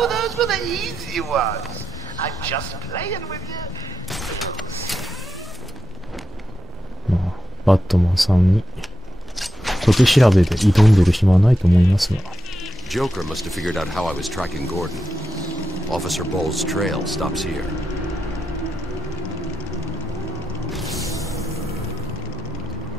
Oh, those were the easy ones. I'm just playing with you. まあ、バットマンさんに、小手調べで挑んでる暇はないと思いますが。Joker must have figured out how I was tracking Gordon. Officer Bowles' trail stops here.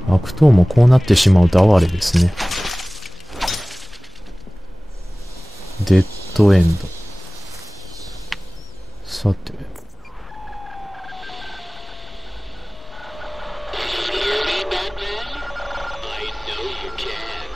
悪党もこうなってしまうと哀れですね。デッドエンド。さて。 Hear me, Batman? I know you can.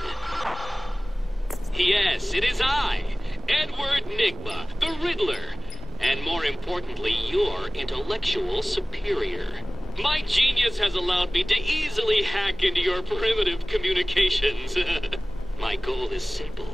Yes, it is I, Edward Nigma, the Riddler. And more importantly, your intellectual superior. My genius has allowed me to easily hack into your primitive communications. My goal is simple.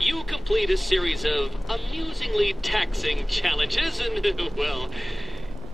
You complete a series of amusingly taxing challenges, and, well,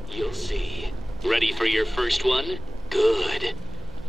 you'll see. Ready for your first one? Good.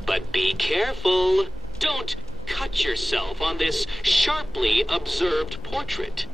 But be careful. Don't cut yourself on this sharply observed portrait.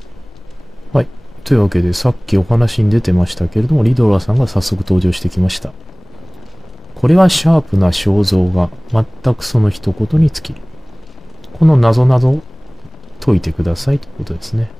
はい。というわけで、さっきお話に出てましたけれども、リドラーさんが早速登場してきました。これはシャープな肖像画。全くその一言につき。この謎々解いてくださいということですね。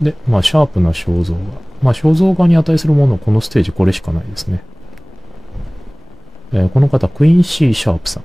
で、まあ、シャープな肖像画。まあ、肖像画に値するもの、このステージこれしかないですね。えーこの方、クイーンシー・シャープさん。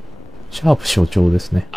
シャープ所長ですね。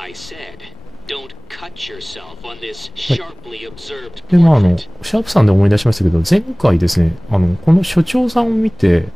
Sharply observed で、まあ、あの.シャープさんで思い出しましたけど、前回ですね、あの、この所長さんを見て、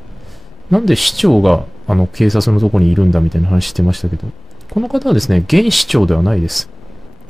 なんで市長が、あの、警察のとこにいるんだみたいな話してましたけど、この方はですね、現市長ではないです。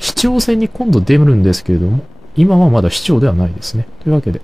市長選に今度出るんですけれども、今はまだ市長ではないですね。というわけで、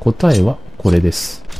答えはこれです。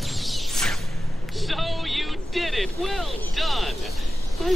は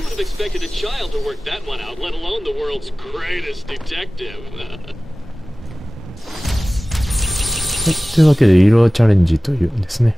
い。というわけで、いろいろチャレンジというんですね。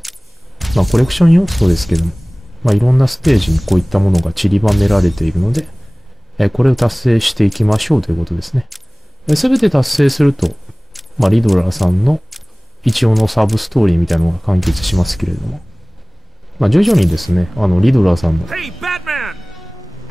まあ、コレクション要素ですけども、まあ、いろんなステージにこういったものが散りばめられているので、えーこれを達成していきましょうということですね。すべて達成すると、まあ、リドラーさんの一応のサブストーリーみたいなのが完結しますけれども、まあ、徐々にですね、あの、リドラーさんの!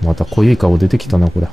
また濃い顔出てきたな、これ。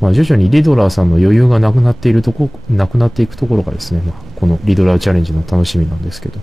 まあ、徐々にリドラーさんの余裕がなくなっているとこ、なくなっていくところがですね、まあ、このリドラーチャレンジの楽しみなんですけど。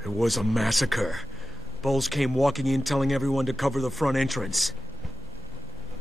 It was a massacre. Bowles came walking in telling everyone to cover the front entrance.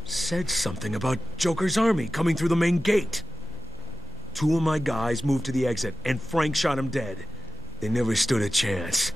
Said something about Joker's army coming through the main gate. Two of my guys moved to the exit, and Frank shot him dead. They never stood a chance.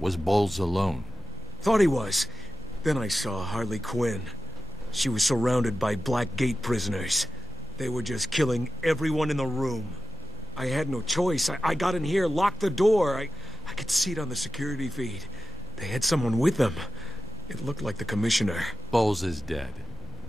Was Bowles alone? Thought he was. Then I saw Harley Quinn. She was surrounded by Black Gate prisoners. They were just killing everyone in the room. I had no choice. I, I got in here, locked the door. I, I could see it on the security feed. They had someone with them. It looked like the commissioner. Bowles is dead.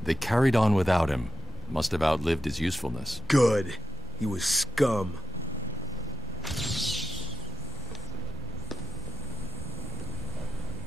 They carried on without him. Must have outlived his usefulness. Good. He was scum.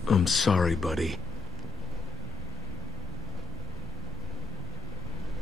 I'm sorry, buddy.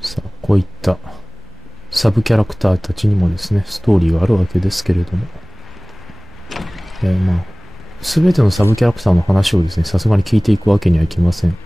さあ、こういったサブキャラクターたちにもですね、ストーリーがあるわけですけれども。えーまあ、 全てのサブキャラクターの話をですね、さすがに聞いていくわけにはいきません。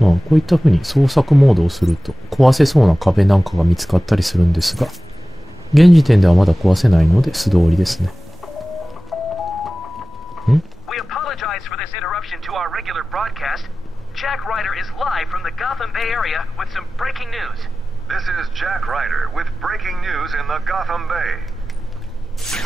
まあ、こういったふうに創作モードをすると壊せそうな壁なんかが見つかったりするんですが、現時点ではまだ壊せないので素通りですね。うん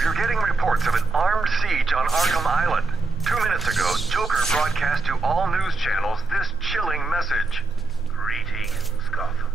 We're getting reports of an armed siege on Arkham Island. Two minutes ago, Joker broadcast to all news channels this chilling message. Greetings, Gotham.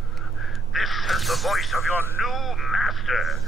This is the voice of your new master.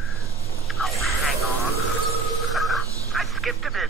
Oh, hang on. I skipped a bit.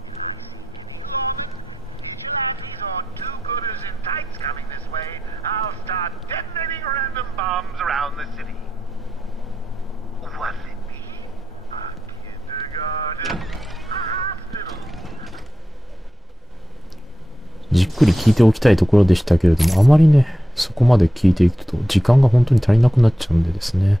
ておきたいところでしたけれども、あまりね、そこまで聞いていくと時間が本当に足りなくなっちゃうんでですね。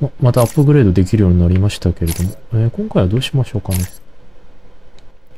ままたアップグレードできるようになりましたけれども、えー今回はどうしましょうかね。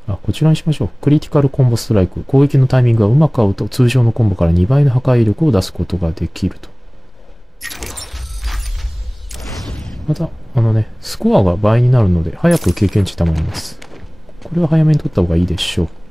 あ、こちらにしましょう。クリティカルコンボストライク。攻撃のタイミングがうまく合うと通常のコンボから2倍の破壊力を出すことができると。また、あのね、スコアが倍になるので、早く経験値貯まります。これは早めに取った方がいいでしょう。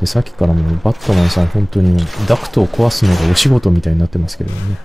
で、さっきからもうバットマンさん本当にダクトを壊すのがお仕事みたいになってますけどね。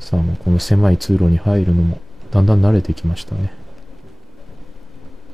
さあもうこの狭い通路に入るのもだんだん慣れてきましたね。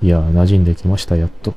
いやー、馴染んできました、やっと。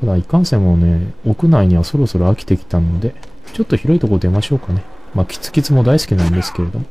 ただ、いかんせんもね、屋内にはそろそろ飽きてきたので、ちょっと広いとこ出ましょうかね。まあ、キツキツも大好きなんですけれども。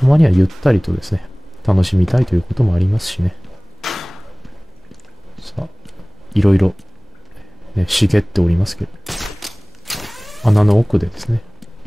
たまにはゆったりとですね、楽しみたいということもありますしね。さあ、いろいろ、ね、茂っておりますけど。穴の奥でですね、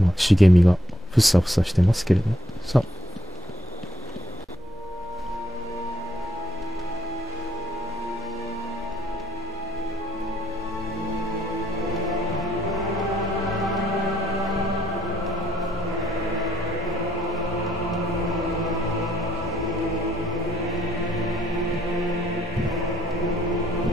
まあ、茂みがふさふさしてますけれども。さあ、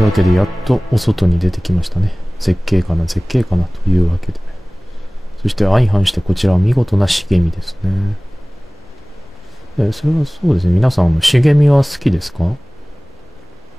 というわけで、やっとお外に出てきましたね。絶景かな、絶景かな、というわけで。そして相反してこちらは見事な茂みですね。えそれはそうですね。皆さん、の茂みは好きですか？っ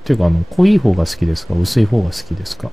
ていうか、あの、濃い方が好きですか？薄い方が好きですか？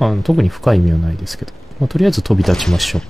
あの特に深い意味はないですけど。まあ、とりあえず飛び立ちましょう。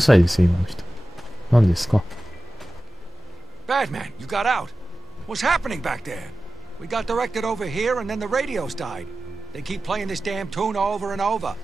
さいですよ、今の人。何ですか Batman, you got out. What's happening back there? We got directed over here and then the radios died. They keep playing this damn tune over and over.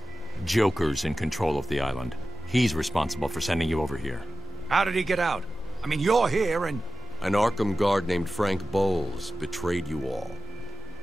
Joker's in control of the island. He's responsible for sending you over here. How did he get out? I mean, you're here and. An Arkham guard named Frank Bowles betrayed you all.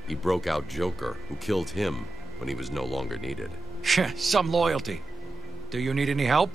He broke out Joker, who killed him when he was no longer needed. Some loyalty. Do you need any help?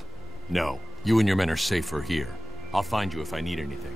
No, you and your men are safer here. I'll find you if I need anything.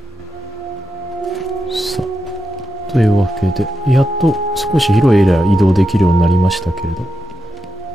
さあ。というわけで、やっと少し広いエリア移動できるようになりましたけれど。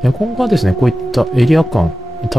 いや今後はですね、こういったエリア間、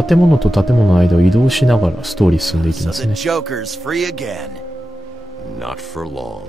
建物と建物の間を移動しながらストーリー進んでいき So ます the ね。Joker's free again. Not for long.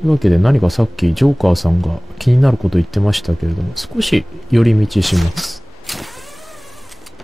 というわけで何かさっきジョーカーさんが気になること言ってましたけれども、少し寄り道します。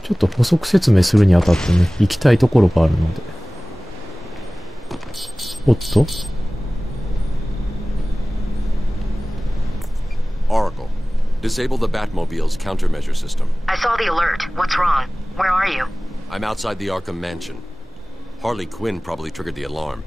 ちょっと補足説明するにあたってね、行きたいところがあるので。おっと Oracle, disable the Batmobile's countermeasure system. I saw the alert. What's wrong? Where are you? I'm outside the Arkham Mansion. Harley Quinn probably triggered the alarm.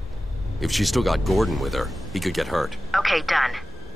If she still got Gordon with her, he could get hurt. Okay, done.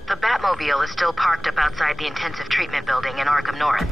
The Batmobile is still parked up outside the intensive treatment building in Arkham North.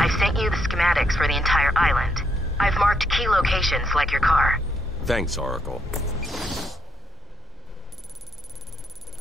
I sent you the schematics for the entire island. I've marked key locations like your car. Thanks, Oracle.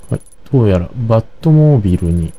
はい。どうやら、バットモービルに、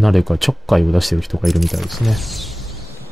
誰かちょっかいを出してる人がいるみたいですね。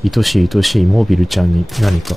愛しい愛しいモービルちゃんに何か、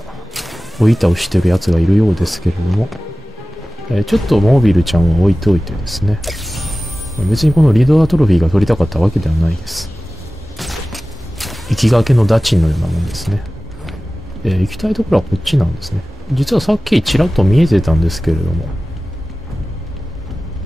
お板をしてる奴がいるようですけれども、えーちょっとモービルちゃんは置いておいてですね。別にこのリドラトロフィーが取りたかったわけではないです。行きがけのダチンのようなもんですね。えー行きたいところはこっちなんですね。実はさっきちらっと見えてたんですけれども、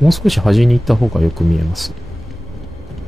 もう少し端に行った方がよく見えます。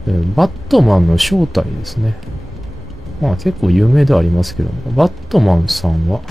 えーバットマンの正体ですね。まあ結構有名ではありますけども、バットマンさんは、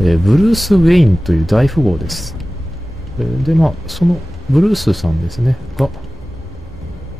えーブルース・ウェインという大富豪です。えーで、まあ、そのブルースさんですね、が、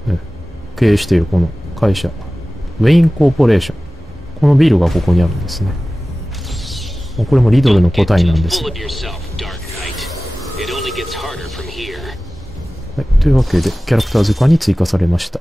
えー経営しているこの会社、ウェインコーポレーション。このビルがここにあるんですね。まあこれもリドルの答えなんです.はい、というわけで、キャラクター図鑑に追加されました。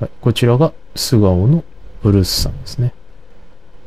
はい、こちらが素顔のブルースさんですね。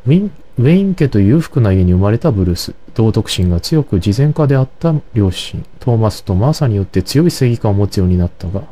ウィン、ウェイン家という裕福な家に生まれたブルース。道徳心が強く慈善家であった両親、トーマスとマーサによって強い正義感を持つようになったが、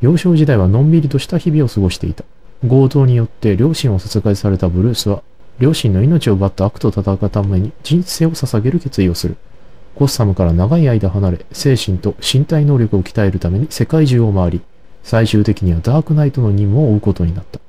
幼少時代はのんびりとした日々を過ごしていた。強盗によって両親を殺害されたブルースは、両親の命を奪った悪と戦うために人生を捧げる決意をする。ゴッサムから長い間離れ、精神と身体能力を鍛えるために世界中を回り、最終的にはダークナイトの任務を負うことになった。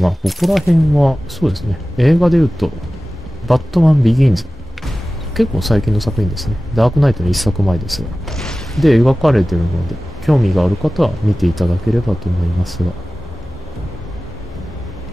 まあ、ここら辺は、そうですね。映画で言うと、バットマンビギンズ。結構最近の作品ですね。ダークナイトの一作前ですが。で、描かれてるので、興味がある方は見ていただければと思いますが。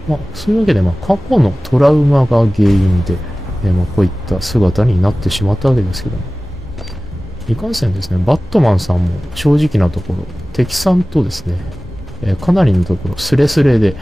まあ、そういうわけで、まあ、過去のトラウマが原因で、えーまあ、こういった姿になってしまったわけですけども。いかんせんですね、バットマンさんも正直なところ、敵さんとですね、えーかなりのところ、スレスレで、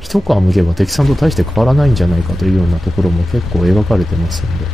一皮むけば敵さんと大して変わらないんじゃないかというようなところも結構描かれてますんで。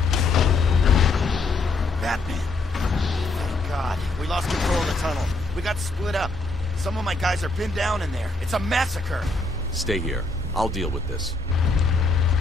Some of my guys are pinned down in there. It's a massacre. Stay here. I'll deal with this.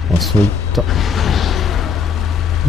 まあ、そういった、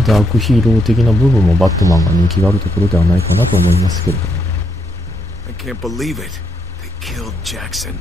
ダークヒーロー的な部分もバットマンが人気があるところではないかなと思いますけれども。I can't believe it. They killed Jackson.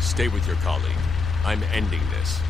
Stay with your colleague. I'm ending this.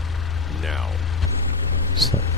Now. さあ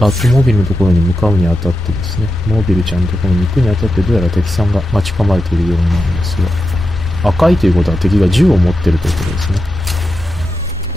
バットモービルのところに向かうにあたってですね、モービルちゃんのところに行くにあたってどうやら敵さんが待ち構えているようなんですが、赤いということは敵が銃を持っているということですね。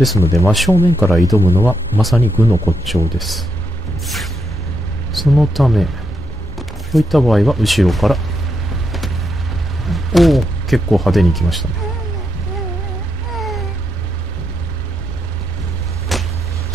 ですので、真正面から挑むのはまさに愚の骨頂です。そのため、こういった場合は後ろから、おお、結構派手に行きましたね。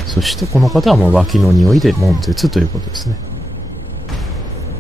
そしてこの方はもう脇の匂いで悶絶ということですね。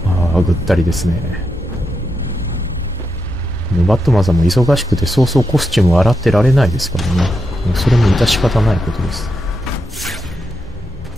ああ、ぐったりですね。もうバットマンさんも忙しくてそうそうコスチュームを洗ってられないですからね。もそれも致し方ないことです。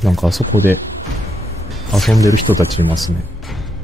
なんかあそこで遊んでる人たちいますね。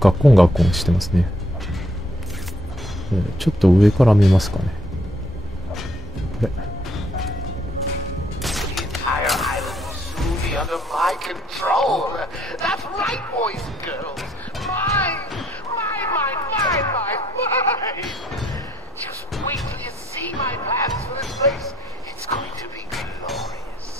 学校コンガしてますね。ちょっと上から見ますかね。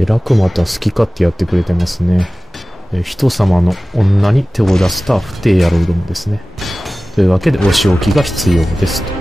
えらくまた好き勝手やってくれてますね。え人様の女に手を出すた不定野郎どもですね。というわけでお仕置きが必要ですと。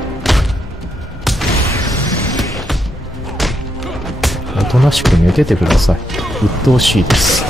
おとなしく寝ててください。鬱陶しいです。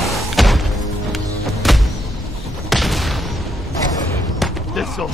う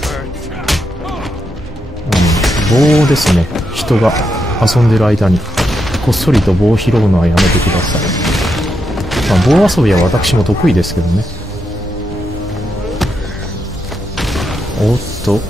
ん棒ですね。人が遊んでる間に、こっそりと棒を拾うのはやめてください。まあ、棒遊びは私も得意ですけどね。おっと、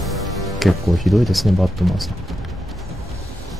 結構ひどいですね、バットマンさん。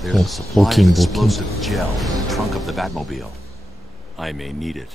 Oh, Batmobile. I may need it.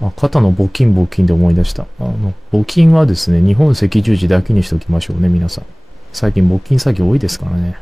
あ、肩の募金募金で思い出した。あの、募金はですね、日本赤十字だけにしておきましょうね、皆さん。最近募金詐欺多いですからね。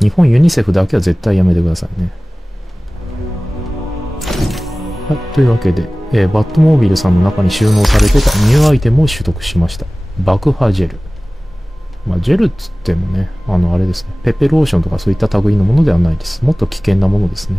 日本ユニセフだけは絶対やめてくださいね。はい、というわけで、えーバットモービルさんの中に収納されてたニューアイテムを取得しました。爆破ジェル。まあ、ジェルっつってもね、あの、あれですね、ペペローションとかそういった類のものではないです。もっと危険なものですね。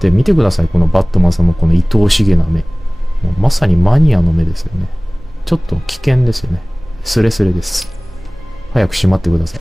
で、見てください、このバットマンさんのこの愛おしげな目。もうまさにマニアの目ですよね。ちょっと危険ですよね。スレスレです。早くしまってください。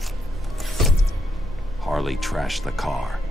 Harley trashed the car.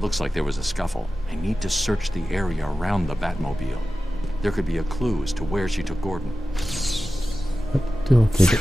Looks like there was a scuffle. I need to search the area around the Batmobile. There could be a clue as to where she took Gordon. というわけで、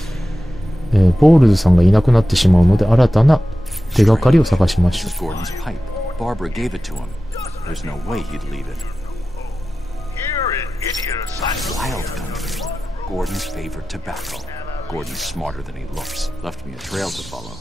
えーボールズさんがいなくなってしまうので、新たな手がかりを探しまし This ょ is Gordon's pipe. Barbara gave it to him. There's no way he'd leave it. Here in Indian Wild country. Gordon's favorite tobacco. Gordon's smarter than he looks. Left me a trail to follow.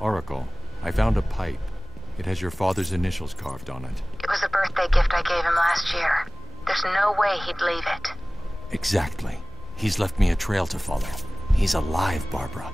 Oracle, I found a pipe. It has your father's initials carved on it. It was a birthday gift I gave him last year. There's no way he'd leave it. Exactly. He's left me a trail to follow. He's alive, Barbara.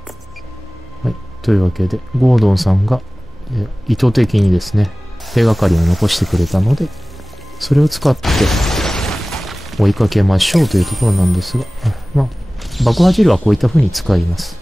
はい。というわけで、ゴードンさんが、え意図的にですね、手がかりを残してくれたので、それを使って追いかけましょうというところなんですが、まあ、爆破汁はこういった風に使います。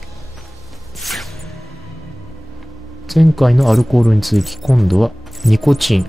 前回のアルコールに続き、今度はニコチン。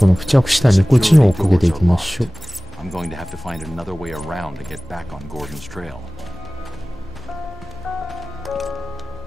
この付着したニコチンを追っかけていきましょう。I'm going to have to find another way around to get back on Gordon's trail.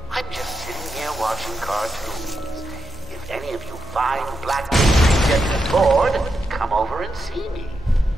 I'm just sitting here watching cartoons. If any of you fine black people get bored, come over and see me.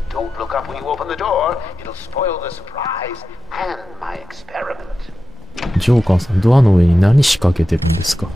Don't look up when you open the door. It'll spoil the surprise and my experiment. ジョーカーさん、ドアの上に何仕掛けてるんですか？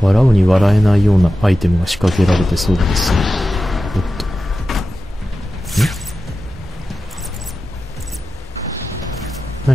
笑うに笑えないようなアイテムが仕掛けられてそうですね。おっと。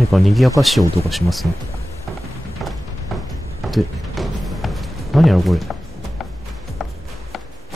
ん？何か賑やかしい音がしますね。で、何やろこれ？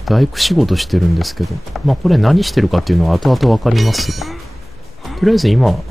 大工仕事してるんですけど、まあこれ何してるかっていうのは後々わかりますが、とりあえず今、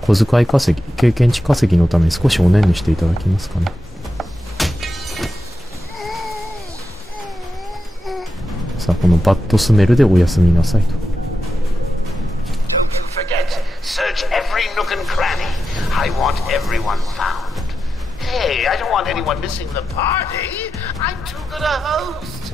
小遣い稼ぎ、経験値稼ぎのために少しおねんねしていただきますかね。さあ、このバッドスメルでおやすみなさいと。Don't you forget, search every nook and cranny. I want everyone found. Hey, I don't want anyone missing the party. I'm too good a host.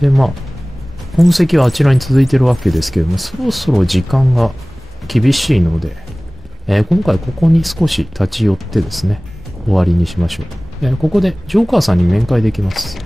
で、まあ、痕跡はあちらに続いてるわけですけども、そろそろ時間が厳しいので、えー今回ここに少し立ち寄ってですね、終わりにしましょう。えーここでジョーカーさんに面会できます。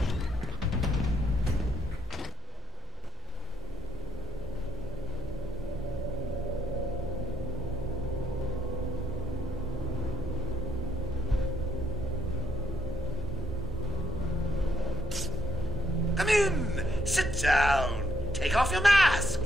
Come in. Sit down. Take off your mask.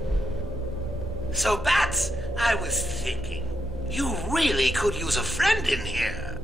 So, Bats, I was thinking, you really could use a friend in here.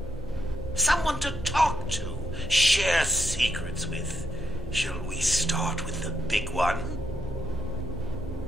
Someone to talk to, share secrets with. Shall we start with the big one?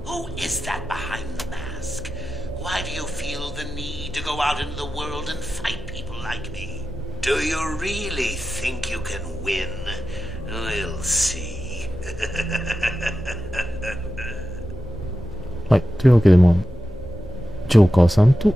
Who is that behind the mask? Why do you feel the need to go out into the world and fight people like me? Do you really think you can win? We'll see. はい。というわけで、まあ、ジョーカーさんと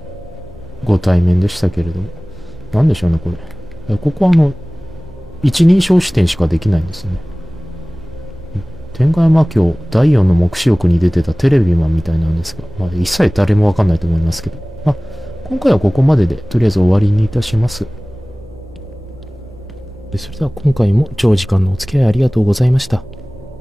ご対面でしたけれども、なんでしょうね、これ。ここはあの、一人称視点しかできないんですね。天外魔境第4の目視録に出てたテレビマンみたいなんですが、まあ、一切誰もわかんないと思いますけど、まあ、今回はここまでで、とりあえず終わりにいたします。それでは今回も長時間のお付き合いありがとうございました。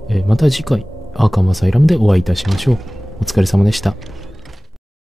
えーまた次回、アーカムサイラムでお会いいたしましょう。お疲れ様でした。